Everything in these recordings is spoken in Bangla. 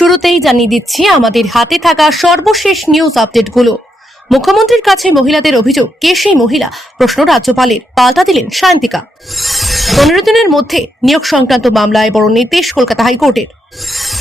শুরুতেই জানিয়ে দিচ্ছি, আমাদের হাতে থাকা সর্বশেষ নিউজ আপডেটগুলো মুখ্যমন্ত্রীর কাছে মহিলাদের অভিযোগ, কে সেই মহিলা? প্রশ্ন রাজ্যপালের, পাল্টা দিলেন সায়ন্তিকা। পনেরো দিনের মধ্যে নিয়োগ সংক্রান্ত মামলায় বড় নির্দেশ কলকাতা হাইকোর্টের।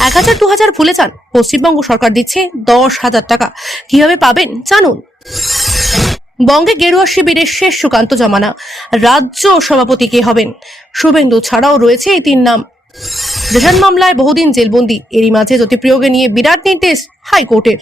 এক হাজার, দু হাজার ভুলে যান। পশ্চিমবঙ্গ সরকার দিচ্ছে দশ হাজার টাকা। কীভাবে পাবেন? জানুন। বঙ্গে গেরুয়া শিবিরের শেষ সুকান্ত জমানা। রাজ্য সভাপতি কে হবেন? শুভেন্দু ছাড়াও রয়েছে এই তিন নাম। রেশন মামলায় বহুদিন জেলবন্দি। এরই মাঝে জ্যোতিপ্রিয়কে নিয়ে বিরাট নির্দেশ হাইকোর্টের।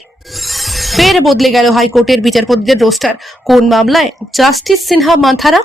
ফের বদলে গেল হাইকোর্টের বিচারপতিদের রোস্টার। কোন মামলায় জাস্টিস সিনহা মান্থারা?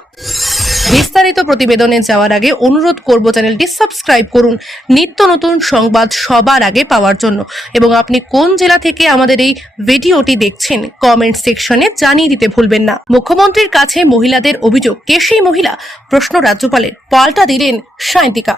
বিস্তারিত প্রতিবেদনে যাওয়ার আগে অনুরোধ করব চ্যানেলটি সাবস্ক্রাইব করুন। নিত্য নতুন সংবাদ সবার আগে পাওয়ার জন্য। এবং আপনি কোন জেলা থেকে আমাদের এই ভিডিওটি দেখছেন কমেন্ট সেকশনে জানিয়ে দিতে ভুলবেন না। মুখ্যমন্ত্রীর কাছে মহিলাদের অভিযোগ, কে সেই মহিলা? প্রশ্ন রাজ্যপালের। পাল্টা দিলেন সায়ন্তিকা।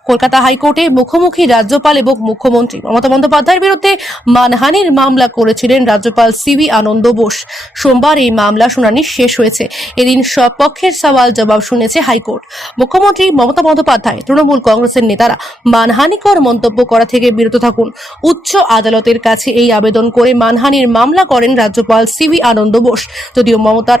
কলকাতা হাইকোর্টে মুখোমুখি রাজ্যপাল এবং মুখ্যমন্ত্রী মমতা বন্দ্যোপাধ্যায়ের বিরুদ্ধে মানহানির মামলা করেছিলেন রাজ্যপাল সিবি আনন্দ বোস। সোমবার এই মামলা শুনানি শেষ হয়েছে। এদিন সব পক্ষের সওয়াল জবাব শুনেছে হাইকোর্ট। মুখ্যমন্ত্রী মমতা বন্দ্যোপাধ্যায়, তৃণমূল কংগ্রেসের নেতারা, মানহানিকর মন্তব্য করা থেকে বিরত থাকুন। উচ্চ আদালতের কাছে এই আবেদন করে মানহানির মামলা করেন রাজ্যপাল সিবি আনন্দ বোস। যদিও মমতার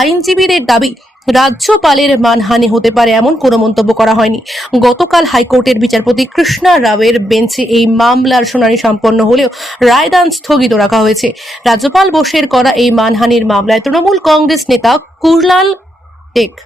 আইনজীবীদের দাবি রাজ্যপালের মানহানি হতে পারে এমন কোনো মন্তব্য করা হয়নি। গতকাল হাইকোর্টের বিচারপতি কৃষ্ণা রাওয়ের বেঞ্চে এই মামলার শুনানি সম্পন্ন হলেও রায়দান স্থগিত রাখা হয়েছে। রাজ্যপাল বোসের করা এই মানহানির মামলায় তৃণমূল কংগ্রেস নেতা কুরলাল টেক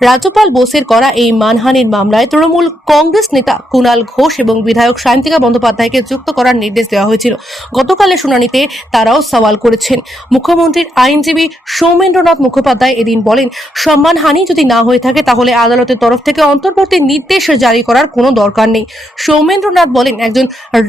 রাজ্যপাল বোসের করা এই মানহানির মামলায় তৃণমূল কংগ্রেস নেতা কুণাল ঘোষ এবং বিধায়ক সায়ন্তিকা বন্দ্যোপাধ্যায়কে যুক্ত করার নির্দেশ দেওয়া হয়েছিল। গতকালের শুনানিতে তারাও সওয়াল করেছেন। মুখ্যমন্ত্রীর আইনজীবী সৌমেন্দ্রনাথ মুখোপাধ্যায় এদিন বলেন, সম্মানহানি যদি না হয়ে থাকে তাহলে আদালতের তরফ থেকে অন্তর্বর্তী নির্দেশ জারি করার কোনো দরকার নেই। সৌমেন্দ্রনাথ বলেন, একজন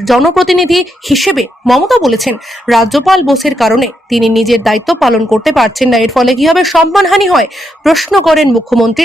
জনপ্রতিনিধি হিসেবে মমতা বলেছেন, রাজ্যপাল বোসের কারণে তিনি নিজের দায়িত্ব পালন করতে পারছেন না, এর ফলে কীভাবে সম্মানহানি হয় প্রশ্ন করেন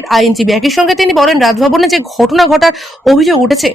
মুখ্যমন্ত্রীর আইনজীবী। একই সঙ্গে তিনি বলেন, রাজভবনে যে ঘটনা ঘটার অভিযোগ উঠেছে,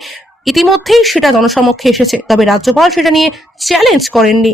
ইতিমধ্যেই সেটা জনসমক্ষে এসেছে। তবে রাজ্যপাল সেটা নিয়ে চ্যালেঞ্জ করেননি।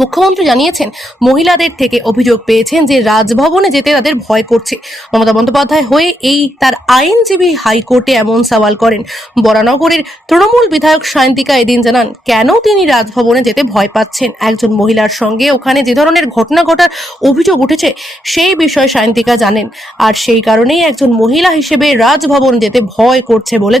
মুখ্যমন্ত্রী জানিয়েছেন, মহিলাদের থেকে অভিযোগ পেয়েছেন যে রাজভবনে যেতে তাদের ভয় করছে। মমতা বন্দ্যোপাধ্যায় হয়ে এই তার আইনজীবী হাইকোর্টে এমন সওয়াল করেন। বরানগরের তৃণমূল বিধায়ক সায়ন্তিকা এদিন জানান, কেন তিনি রাজভবনে যেতে ভয় পাচ্ছেন? একজন মহিলার সঙ্গে ওখানে যে ধরনের ঘটনা ঘটার অভিযোগ উঠেছে, সেই বিষয়ে সায়ন্তিকা জানেন। আর সেই কারণেই একজন মহিলা হিসেবে রাজভবন যেতে ভয় করছে বলে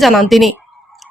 জানান তিনি।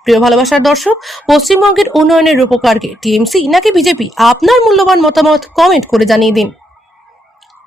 প্রিয় ভালোবাসার দর্শক, পশ্চিমবঙ্গের উন্নয়নের রূপকারকে টিএমসি নাকি বিজেপি? আপনার মূল্যবান মতামত কমেন্ট করে জানিয়ে দিন।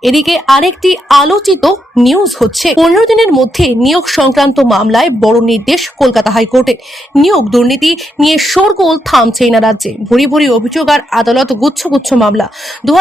এদিকে আরেকটি আলোচিত নিউজ হচ্ছে, পনেরো দিনের মধ্যে নিয়োগ সংক্রান্ত মামলায় বড় নির্দেশ কলকাতা হাইকোর্টে। নিয়োগ দুর্নীতি নিয়ে শোরগোল থামছেই না রাজ্যে। ভুরি ভুরি অভিযোগ আর আদালত গুচ্ছ গুচ্ছ মামলা দু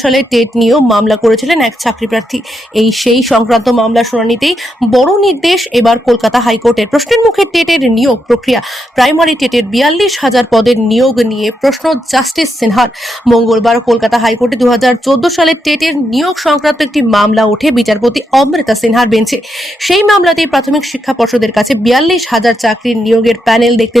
সালে টেট নিয়েও মামলা করেছিলেন এক চাকরি প্রার্থী। এই সেই সংক্রান্ত মামলা শুনানিতেই বড় নির্দেশ এবার কলকাতা হাইকোর্টের। প্রশ্নের মুখে টেটের নিয়োগ প্রক্রিয়া। প্রাইমারি টেটের বিয়াল্লিশ হাজার পদের নিয়োগ নিয়ে প্রশ্ন জাস্টিস সিনহার। মঙ্গলবার কলকাতা হাইকোর্টে দু সালে টেটের নিয়োগ সংক্রান্ত একটি মামলা ওঠে বিচারপতি অমৃতা সিনহার বেঞ্চে। সেই মামলাতেই প্রাথমিক শিক্ষা পর্ষদের কাছে বিয়াল্লিশ হাজার চাকরির নিয়োগের প্যানেল দেখতে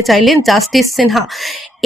চাইলেন জাস্টিস সিনহা।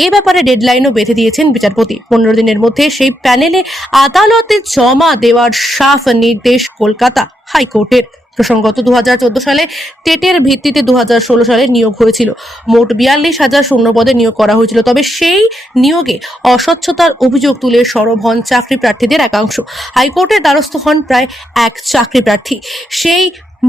এ ব্যাপারে ডেডলাইনও বেঁধে দিয়েছেন বিচারপতি। পনেরো দিনের মধ্যে সেই প্যানেলে আদালতে জমা দেওয়ার সাফ নির্দেশ কলকাতা হাইকোর্টের। প্রসঙ্গত দু হাজার চোদ্দ সালে টেটের ভিত্তিতে দু হাজার ষোলো সালে নিয়োগ হয়েছিল। মোট বিয়াল্লিশ হাজার শূন্য পদে নিয়োগ করা হয়েছিল। তবে সেই নিয়োগে অস্বচ্ছতার অভিযোগ তুলে সরব হন চাকরি প্রার্থীদের একাংশ। হাইকোর্টের দ্বারস্থ হন প্রায় এক চাকরি প্রার্থী। সেই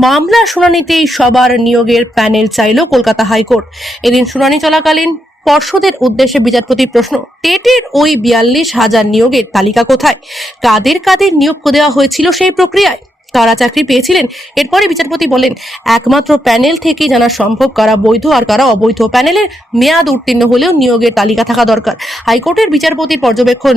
মামলার শুনানিতেই সবার নিয়োগের প্যানেল চাইল কলকাতা হাইকোর্ট। এদিন শুনানি চলাকালীন পর্ষদের উদ্দেশ্যে বিচারপতির প্রশ্ন, টেটের ওই বিয়াল্লিশ হাজার নিয়োগের তালিকা কোথায়? কাদের কাদের নিয়োগ দেওয়া হয়েছিল সেই প্রক্রিয়ায়? কারা চাকরি পেয়েছিলেন। এরপরে বিচারপতি বলেন, একমাত্র প্যানেল থেকেই জানা সম্ভব কারা বৈধ আর কারা অবৈধ। প্যানেলের মেয়াদ উত্তীর্ণ হলেও নিয়োগের তালিকা থাকা দরকার। হাইকোর্টের বিচারপতির পর্যবেক্ষণ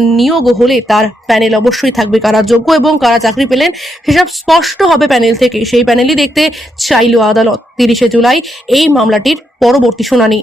নিয়োগ হলে তার প্যানেল অবশ্যই থাকবে কারা যোগ্য এবং কারা চাকরি পেলেন। সেসব স্পষ্ট হবে প্যানেল থেকে। সেই প্যানেলই দেখতে চাইল আদালত। তিরিশে জুলাই এই মামলাটির পরবর্তী শুনানি।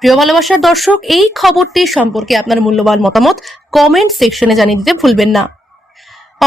প্রিয় ভালোবাসার দর্শক, এই খবরটি সম্পর্কে আপনার মূল্যবান মতামত কমেন্ট সেকশনে জানিয়ে দিতে ভুলবেন না।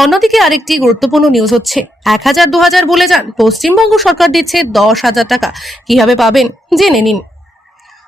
অন্যদিকে আরেকটি গুরুত্বপূর্ণ নিউজ হচ্ছে। এক হাজার, দু হাজার বলে যান, পশ্চিমবঙ্গ সরকার দিচ্ছে দশ হাজার টাকা। কীভাবে পাবেন? জেনে নিন।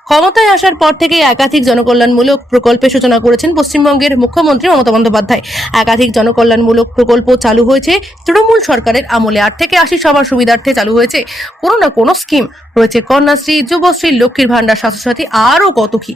ক্ষমতায় আসার পর থেকে একাধিক জনকল্যাণমূলক প্রকল্পের সূচনা করেছেন পশ্চিমবঙ্গের মুখ্যমন্ত্রী মমতা বন্দ্যোপাধ্যায়। একাধিক জনকল্যাণমূলক প্রকল্প চালু হয়েছে তৃণমূল সরকারের আমলে। আট থেকে আশি সবার সুবিধার্থে চালু হয়েছে কোনো না কোনো স্কিম রয়েছে কন্যাশ্রী, যুবশ্রী, লক্ষ্মীর ভাণ্ডার, স্বাস্থ্যসাথী, আরও কত কি?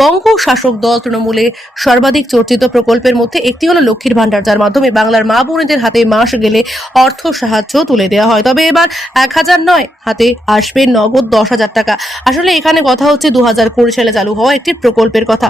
বঙ্গ শাসক দল তৃণমূলে সর্বাধিক চর্চিত প্রকল্পের মধ্যে একটি হলো লক্ষ্মীর ভাণ্ডার, যার মাধ্যমে বাংলার মা বোনেদের হাতে মাস গেলে অর্থ সাহায্য তুলে দেওয়া হয়। তবে এবার এক হাজার নয় হাতে আসবে নগদ দশ হাজার টাকা। আসলে এখানে কথা হচ্ছে দু হাজার কুড়ি সালে চালু হওয়া একটি প্রকল্পের কথা।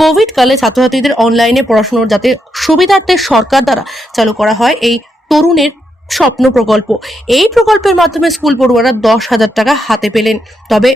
কোভিডকালে ছাত্রছাত্রীদের অনলাইনে পড়াশুনোর যাতে সুবিধার্থে সরকার দ্বারা চালু করা হয়, এই তরুণের স্বপ্ন প্রকল্প। এই প্রকল্পের মাধ্যমে স্কুল পড়ুয়ারা দশ হাজার টাকা হাতে পেলেন। তবে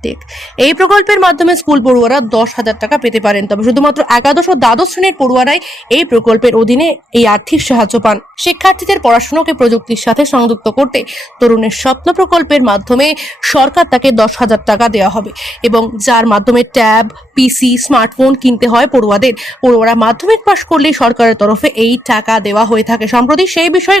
ঠিক এই প্রকল্পের মাধ্যমে স্কুল পড়ুয়ারা দশ হাজার টাকা পেতে পারেন। তবে শুধুমাত্র একাদশ ও দ্বাদশ শ্রেণির পড়ুয়ারাই এই প্রকল্পের অধীনে এই আর্থিক সাহায্য পান। শিক্ষার্থীদের পড়াশোনাকে প্রযুক্তির সাথে সংযুক্ত করতে তরুণের স্বপ্ন প্রকল্পের মাধ্যমে সরকার তাকে দশ হাজার টাকা দেওয়া হবে এবং যার মাধ্যমে ট্যাব, পিসি, স্মার্টফোন কিনতে হয় পড়ুয়াদের। পড়ুয়ারা মাধ্যমিক পাশ করলেই সরকারের তরফে এই টাকা দেওয়া হয়ে থাকে। সম্প্রতি সেই বিষয়ে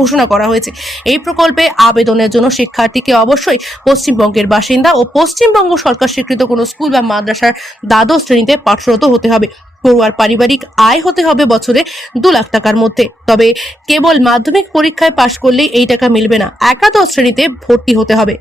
ঘোষণা করা হয়েছে। এই প্রকল্পে আবেদনের জন্য শিক্ষার্থীকে অবশ্যই পশ্চিমবঙ্গের বাসিন্দা ও পশ্চিমবঙ্গ সরকার স্বীকৃত কোনো স্কুল বা মাদ্রাসার দ্বাদশ শ্রেণীতে পাঠরত হতে হবে। পড়ুয়ার পারিবারিক আয় হতে হবে বছরে দু লাখ টাকার মধ্যে। তবে কেবল মাধ্যমিক পরীক্ষায় পাশ করলেই এই টাকা মিলবে না। একাদশ শ্রেণীতে ভর্তি হতে হবে।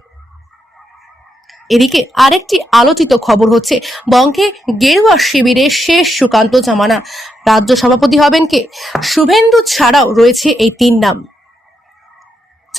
এদিকে আরেকটি আলোচিত খবর হচ্ছে, বঙ্গে গেরুয়া শিবিরের শেষ সুকান্ত জামানা। রাজ্য সভাপতি হবেন কে? শুভেন্দু ছাড়াও রয়েছে এই তিন নাম।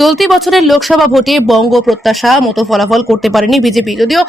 চলতি বছরের লোকসভা ভোটে বঙ্গ প্রত্যাশা মতো ফলাফল করতে পারেনি বিজেপি। যদিও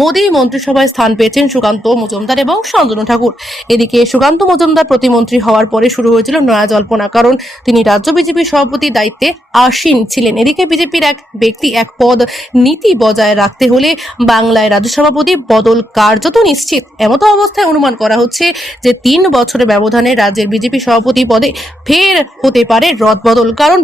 মোদী মন্ত্রিসভায় স্থান পেয়েছেন সুকান্ত মজুমদার এবং সঞ্জনা ঠাকুর। এদিকে সুকান্ত মজুমদার প্রতিমন্ত্রী হওয়ার পরে শুরু হয়েছিল নয়া জল্পনা, কারণ তিনি রাজ্য বিজেপির সভাপতি দায়িত্বে আসীন ছিলেন। এদিকে বিজেপির এক ব্যক্তি এক পদ নীতি বজায় রাখতে হলে বাংলায় রাজ্য সভাপতি বদল কার্যত নিশ্চিত। এমতো অবস্থায় অনুমান করা হচ্ছে যে তিন বছরের ব্যবধানে রাজ্যের বিজেপি সভাপতি পদে ফের হতে পারে রদবদল, কারণ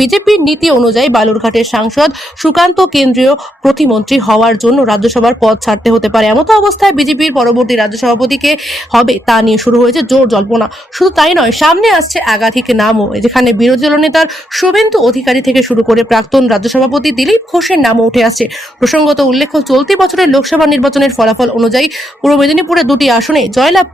বিজেপির নীতি অনুযায়ী বালুরঘাটের সাংসদ, সুকান্ত কেন্দ্রীয় প্রতিমন্ত্রী হওয়ার জন্য রাজ্যসভার পদ ছাড়তে হতে পারে। এমতো অবস্থায় বিজেপির পরবর্তী রাজ্য সভাপতিকে হবে তা নিয়ে শুরু হয়েছে জোর জল্পনা। শুধু তাই নয়, সামনে আসছে একাধিক নামও, যেখানে বিরোধী দলনেতার শুভেন্দু অধিকারী থেকে শুরু করে প্রাক্তন রাজ্য সভাপতি দিলীপ ঘোষের নামও উঠে আসছে। প্রসঙ্গত উল্লেখ্য, চলতি বছরের লোকসভা নির্বাচনের ফলাফল অনুযায়ী পূর্ব মেদিনীপুরে দুটি আসনে জয়লাভ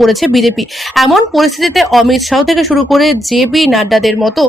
করেছে বিজেপি। এমন পরিস্থিতিতে অমিত শাহ থেকে শুরু করে জে নাড্ডাদের মতো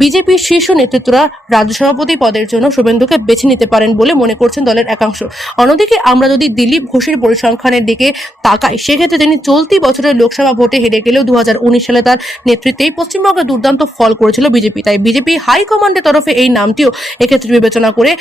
বিজেপির শীর্ষ নেতৃত্বরা রাজ্য সভাপতি পদের জন্য শুভেন্দুকে বেছে নিতে পারেন বলে মনে করছেন দলের একাংশ। অন্যদিকে আমরা যদি দিলীপ ঘোষের পরিসংখ্যানের দিকে তাকাই, সেক্ষেত্রে তিনি চলতি বছরের লোকসভা ভোটে হেরে গেলেও দু হাজার উনিশ সালে তার নেতৃত্বেই পশ্চিমবঙ্গে দুর্দান্ত ফল করেছিল বিজেপি। তাই বিজেপি হাইকমান্ডের তরফে এই নামটিও এক্ষেত্রে বিবেচনা করে,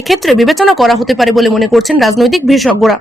এক্ষেত্রে বিবেচনা করা হতে পারে বলে মনে করছেন রাজনৈতিক বিশেষজ্ঞরা।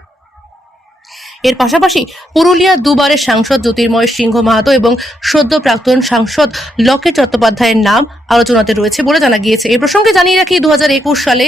এর পাশাপাশি পুরুলিয়া দুবারের সাংসদ জ্যোতির্ময় সিংহ মাহাতো এবং সদ্য প্রাক্তন সাংসদ লকেট চট্টোপাধ্যায়ের নাম আলোচনাতে রয়েছে বলে জানা গিয়েছে। এই প্রসঙ্গে জানিয়ে রাখি দু হাজার একুশ সালে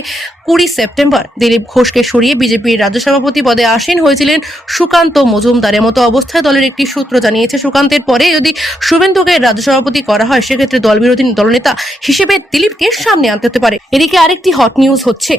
কুড়ি সেপ্টেম্বর দিলীপ ঘোষকে সরিয়ে বিজেপির রাজ্য সভাপতি পদে আসীন হয়েছিলেন সুকান্ত মজুমদারের মতো অবস্থায় দলের একটি সূত্র জানিয়েছে, সুকান্তের পরে যদি শুভেন্দুকে রাজ্য সভাপতি করা হয়, সেক্ষেত্রে দলবিরোধী দলনেতা হিসেবে দিলীপকে সামনে আনতে হতে পারে। এদিকে আরেকটি হট নিউজ হচ্ছে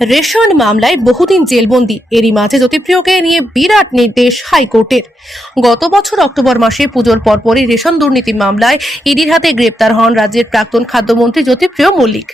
রেশন মামলায় বহুদিন জেলবন্দি। এরই মাঝে জ্যোতিপ্রিয়কে নিয়ে বিরাট নির্দেশ হাইকোর্টের। গত বছর অক্টোবর মাসে পুজোর পরপরই রেশন দুর্নীতি মামলায় ইডির হাতে গ্রেপ্তার হন রাজ্যের প্রাক্তন খাদ্যমন্ত্রী জ্যোতিপ্রিয় মল্লিক।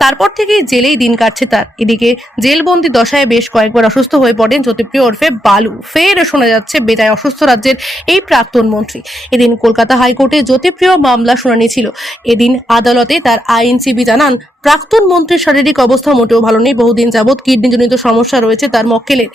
তারপর থেকেই জেলেই দিন কাটছে তার। এদিকে জেলবন্দি দশায় বেশ কয়েকবার অসুস্থ হয়ে পড়েন জ্যোতিপ্রিয় ওরফে বালু। ফের শোনা যাচ্ছে, বেজায় অসুস্থ রাজ্যের এই প্রাক্তন মন্ত্রী। এদিন কলকাতা হাইকোর্টে জ্যোতিপ্রিয় মামলা শুনানি ছিল। এদিন আদালতে তার আইনজীবী জানান প্রাক্তন মন্ত্রীর শারীরিক অবস্থা মোটেও ভালো নেই। বহুদিন যাবৎ কিডনিজনিত সমস্যা রয়েছে তার মক্কেলের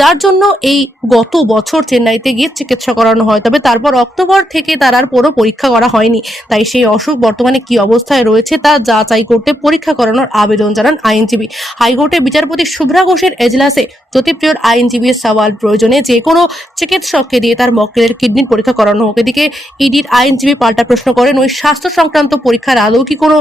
যার জন্য এই গত বছর চেন্নাইতে গিয়ে চিকিৎসা করানো হয়। তবে তারপর অক্টোবর থেকে তার আর পুরো পরীক্ষা করা হয়নি। তাই সেই অসুখ বর্তমানে কি অবস্থায় রয়েছে তা যাচাই করতে পরীক্ষা করানোর আবেদন জানান আইনজীবী। হাইকোর্টে বিচারপতি শুভ্রা ঘোষের এজলাসে জ্যোতিপ্রিয়র আইনজীবীর সওয়াল প্রয়োজনে যে কোনো চিকিৎসককে দিয়ে তার মক্কেলের কিডনির পরীক্ষা করানো হোক। এদিকে ইডির আইনজীবী পাল্টা প্রশ্ন করেন, ওই স্বাস্থ্য সংক্রান্ত পরীক্ষার আদৌ কি কোনো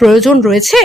প্রয়োজন রয়েছে?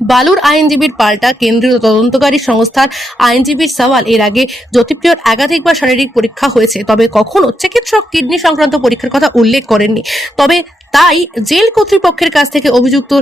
বালুর আইনজীবীর পাল্টা কেন্দ্রীয় তদন্তকারী সংস্থার আইনজীবীর সওয়াল। এর আগে জ্যোতিপ্রিয়র একাধিকবার শারীরিক পরীক্ষা হয়েছে, তবে কখনো চিকিৎসক কিডনি সংক্রান্ত পরীক্ষার কথা উল্লেখ করেননি। তবে তাই জেল কর্তৃপক্ষের কাছ থেকে অভিযুক্ত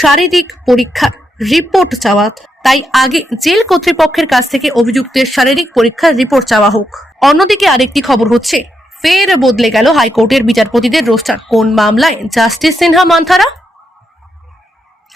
শারীরিক পরীক্ষার রিপোর্ট চাওয়া, তাই আগে জেল কর্তৃপক্ষের কাছ থেকে অভিযুক্তের শারীরিক পরীক্ষার রিপোর্ট চাওয়া হোক। অন্যদিকে আরেকটি খবর হচ্ছে, ফের বদলে গেল হাইকোর্টের বিচারপতিদের রোস্টার। কোন মামলায় জাস্টিস সিনহা মান্থারা?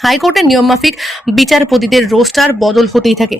হাইকোর্টের নিয়মমাফিক বিচারপতিদের রোস্টার বদল হতেই থাকে।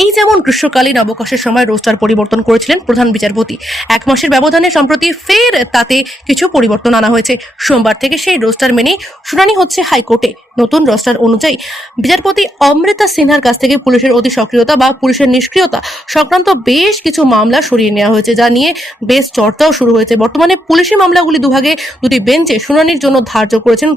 এই যেমন গ্রীষ্মকালীন অবকাশের সময় রোস্টার পরিবর্তন করেছিলেন প্রধান বিচারপতি। এক মাসের ব্যবধানে সম্প্রতি ফের তাতে কিছু পরিবর্তন আনা হয়েছে। সোমবার থেকে সেই রোস্টার মেনে শুনানি হচ্ছে হাইকোর্টে। নতুন রোস্টার অনুযায়ী বিচারপতি অমৃতা সিনহার কাছ থেকে পুলিশের অতি সক্রিয়তা বা পুলিশের নিষ্ক্রিয়তা সংক্রান্ত বেশ কিছু মামলা সরিয়ে নেওয়া হয়েছে, যা নিয়ে বেশ চর্চাও শুরু হয়েছে। বর্তমানে পুলিশি মামলাগুলি দুভাগে দুটি বেঞ্চে শুনানির জন্য ধার্য করেছেন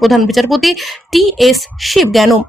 প্রধান বিচারপতি টি এস শিবজ্ঞানম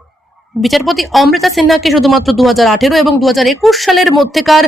বিচারপতি অমৃতা সিনহাকে শুধুমাত্র দু হাজার আঠেরো এবং দু হাজার একুশ সালের মধ্যেকার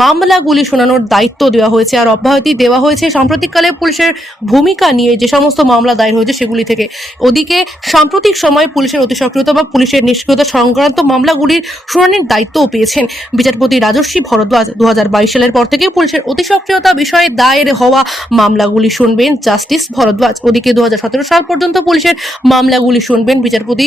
মামলাগুলি শোনানোর দায়িত্ব দেওয়া হয়েছে আর অব্যাহতি দেওয়া হয়েছে। সাম্প্রতিককালে পুলিশের ভূমিকা নিয়ে যে সমস্ত মামলা দায়ের হয়েছে সেগুলি থেকে। ওদিকে সাম্প্রতিক সময়ে পুলিশের অতি সক্রিয়তা বা পুলিশের নিষ্ক্রিয়তা সংক্রান্ত মামলাগুলির শুনানির দায়িত্বও পেয়েছেন। বিচারপতি রাজস্বী ভরদ্বাজ দু হাজার বাইশ সালের পর থেকে পুলিশের অতি সক্রিয়তা বিষয়ে দায়ের হওয়া মামলাগুলি শুনবেন জাস্টিস ভরদ্বাজ। ওদিকে দু হাজার সতেরো সাল পর্যন্ত পুলিশের মামলাগুলি শুনবেন বিচারপতি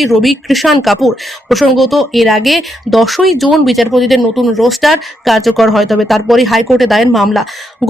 রবি কৃষাণ কাপুর। প্রসঙ্গত, এর আগে দশই জুন বিচারপতিদের নতুন রোস্টার কার্যকর হয়, তবে তারপরে হাইকোর্টে দায়ের মামলা।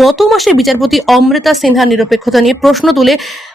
গত মাসে বিচারপতি অমৃতা সিনহার নিরপেক্ষতা নিয়ে প্রশ্ন তুলে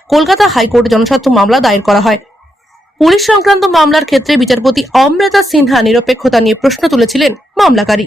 কলকাতা হাইকোর্টে জনস্বার্থ মামলা দায়ের করা হয়। পুলিশ সংক্রান্ত মামলার ক্ষেত্রে বিচারপতি অমৃতা সিনহা নিরপেক্ষতা নিয়ে প্রশ্ন তুলেছিলেন মামলাকারী।